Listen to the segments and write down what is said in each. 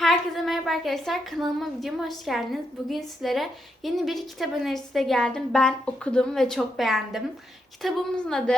Herkese merhaba arkadaşlar. Kanalıma videoma hoş geldiniz. Bugün sizlere yeni bir kitap önerisiyle geldim. Ben okudum ve çok beğendim. Kitabımızın adı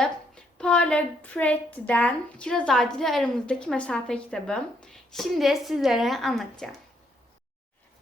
Paolo Pretti'den Kiraz Ağacı Aramızdaki Mesafe kitabı. Şimdi sizlere anlatacağım.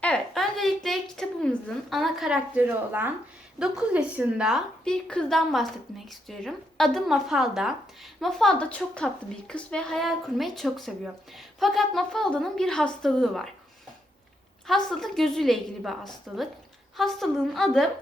Evet, öncelikle kitabımızın ana karakteri olan 9 yaşında bir kızdan bahsetmek istiyorum. Adı Mafalda. Mafalda çok tatlı bir kız ve hayal kurmayı çok seviyor. Fakat Mafalda'nın bir hastalığı var. Hastalık gözüyle ilgili bir hastalık. Hastalığın adı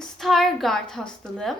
Stargardt hastalığı.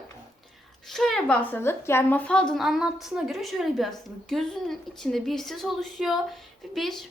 Şöyle bir hastalık, yani Mafalda'nın anlattığına göre şöyle bir hastalık. Gözünün içinde bir sis oluşuyor ve bir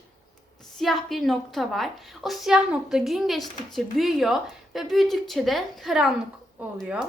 siyah bir nokta var. O siyah nokta gün geçtikçe büyüyor ve büyüdükçe de karanlık oluyor.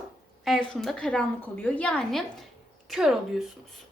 En sonunda karanlık oluyor. Yani kör oluyorsunuz.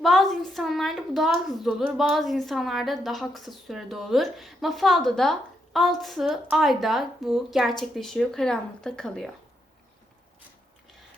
Bazı insanlarda bu daha hızlı olur, bazı insanlarda daha kısa sürede olur. Mafalda da 6 ayda bu gerçekleşiyor, karanlıkta kalıyor.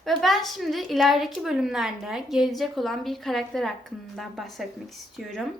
Ve ben şimdi ilerideki bölümlerde gelecek olan bir karakter hakkında bahsetmek istiyorum.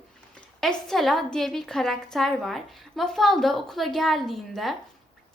Estella diye bir karakter var. Mafalda okula geldiğinde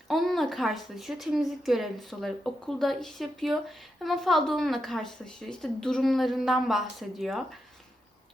onunla karşılaşıyor. Temizlik görevlisi olarak okulda iş yapıyor. Ve Mafalda onunla karşılaşıyor. İşte durumlarından bahsediyor.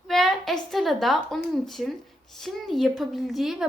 Ve Estella da onun için şimdi yapabildiği ve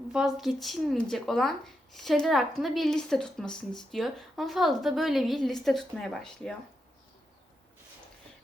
vazgeçilmeyecek olan şeyler hakkında bir liste tutmasını istiyor. Mafalda da böyle bir liste tutmaya başlıyor.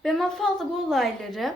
Ve Mafalda bu olayları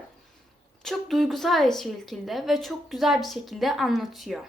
çok duygusal bir şekilde ve çok güzel bir şekilde anlatıyor.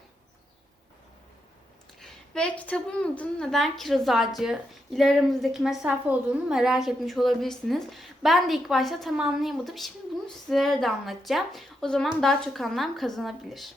Ve kitabın adı neden kiraz ağacı ile aramızdaki mesafe olduğunu merak etmiş olabilirsiniz. Ben de ilk başta tam anlayamadım. Şimdi bunu sizlere de anlatacağım. O zaman daha çok anlam kazanabilir.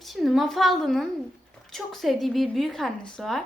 Şimdi Mafalda'nın çok sevdiği bir büyük annesi var.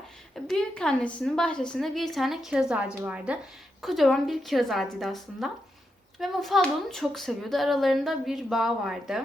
Büyük annesinin bahçesinde bir tane kiraz ağacı vardı. Kocaman bir kiraz ağacıydı aslında. Ve Mafalda onu çok seviyordu. Aralarında bir bağ vardı.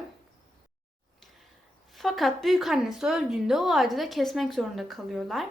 Fakat büyük annesi öldüğünde o ağacı da kesmek zorunda kalıyorlar.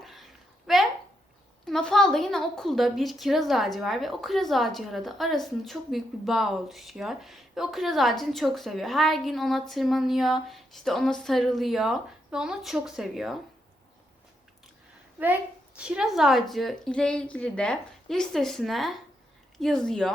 Ve Mafalda yine okulda bir kiraz ağacı var ve o kiraz ağacı arada arasında çok büyük bir bağ oluşuyor. Ve o kiraz ağacını çok seviyor. Her gün ona tırmanıyor, işte ona sarılıyor ve onu çok seviyor. Ve kiraz ağacı ile ilgili de listesine yazıyor.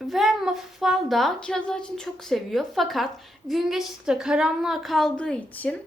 Ve Mafalda kiraz ağacını çok seviyor. Fakat gün geçtikçe karanlığa kaldığı için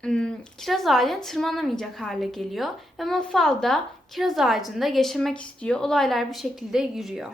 hmm, kiraz ağacına tırmanamayacak hale geliyor. Ve Mafalda kiraz ağacında yaşamak istiyor. Olaylar bu şekilde yürüyor.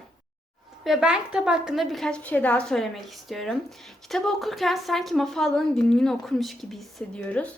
Ve ben kitap hakkında birkaç bir şey daha söylemek istiyorum. Kitabı okurken sanki Mafalda'nın günlüğünü okurmuş gibi hissediyoruz.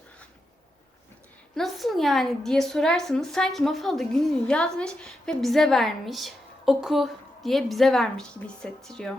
Nasıl yani diye sorarsanız sanki Mafalda günlüğü yazmış ve bize vermiş. Oku diye bize vermiş gibi hissettiriyor.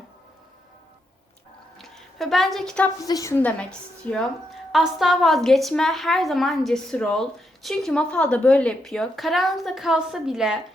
Ve bence kitap bize şunu demek istiyor. Asla vazgeçme, her zaman cesur ol. Çünkü Mafal da böyle yapıyor. Karanlıkta kalsa bile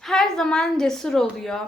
her zaman cesur oluyor.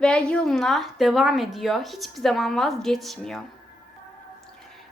Ve yoluna devam ediyor. Hiçbir zaman vazgeçmiyor.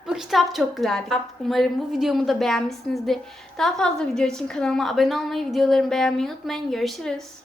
Bu kitap çok güzel bir kitap. Umarım bu videomu da beğenmişsinizdir. Daha fazla video için kanalıma abone olmayı, videolarımı beğenmeyi unutmayın. Görüşürüz.